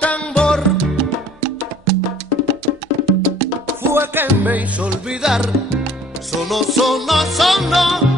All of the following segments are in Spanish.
tambor fue que me hizo olvidar. Sonó, sonó, sonó.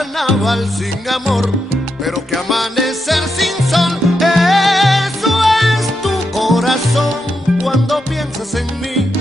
carnaval sin amor, pero que amanecer sin sol, eso es tu corazón cuando piensas en mí.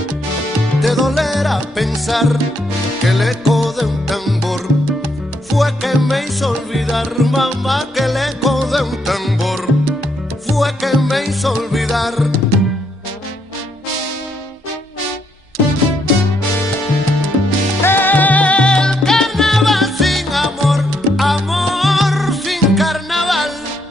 Te dolerá pensar que el eco de un tambor fue que me hizo olvidar, mamá, que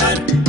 bailar.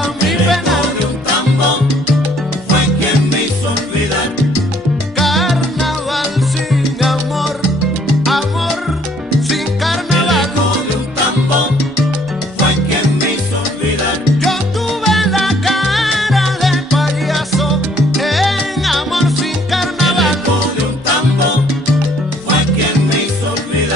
a mi penal.